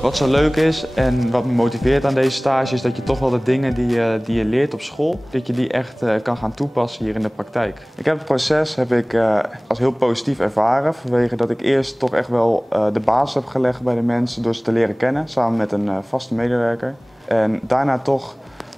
Wat zo leuk is en wat me motiveert aan deze stage is dat je toch wel de dingen die je, die je leert op school, dat je die echt uh, kan gaan toepassen hier in de praktijk. Ik heb het proces heb ik, uh, als heel positief ervaren vanwege dat ik eerst toch echt wel de basis heb gelegd bij de mensen door ze te leren kennen samen met een vaste medewerker. En daarna toch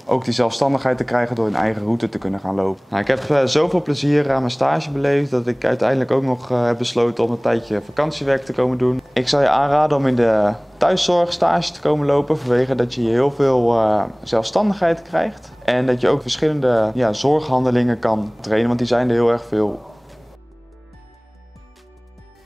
ook die zelfstandigheid te krijgen door een eigen route te kunnen gaan lopen. Nou, ik heb uh, zoveel plezier aan mijn stage beleefd dat ik uiteindelijk ook nog uh, heb besloten om een tijdje vakantiewerk te komen doen. Ik zou je aanraden om in de thuiszorgstage te komen lopen vanwege dat je heel veel uh, zelfstandigheid krijgt. En dat je ook verschillende ja, zorghandelingen kan trainen, want die zijn er heel erg veel.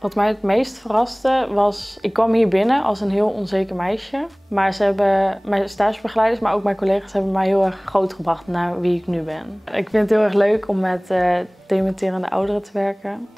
Wat mij het meest verraste was, ik kwam hier binnen als een heel onzeker meisje. Maar ze hebben, mijn stagebegeleiders, maar ook mijn collega's hebben mij heel erg groot gebracht naar wie ik nu ben. Ik vind het heel erg leuk om met uh, dementerende ouderen te werken.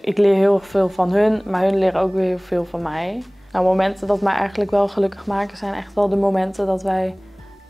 Ik leer heel erg veel van hun, maar hun leren ook weer heel veel van mij. Nou, momenten dat mij eigenlijk wel gelukkig maken zijn echt wel de momenten dat wij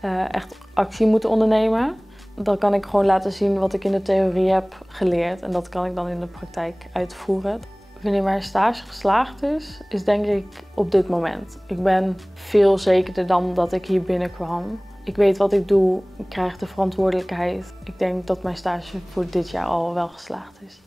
uh, echt actie moeten ondernemen. Dan kan ik gewoon laten zien wat ik in de theorie heb geleerd en dat kan ik dan in de praktijk uitvoeren. Wanneer mijn stage geslaagd is, is denk ik op dit moment. Ik ben veel zekerder dan dat ik hier binnenkwam. Ik weet wat ik doe, ik krijg de verantwoordelijkheid. Ik denk dat mijn stage voor dit jaar al wel geslaagd is.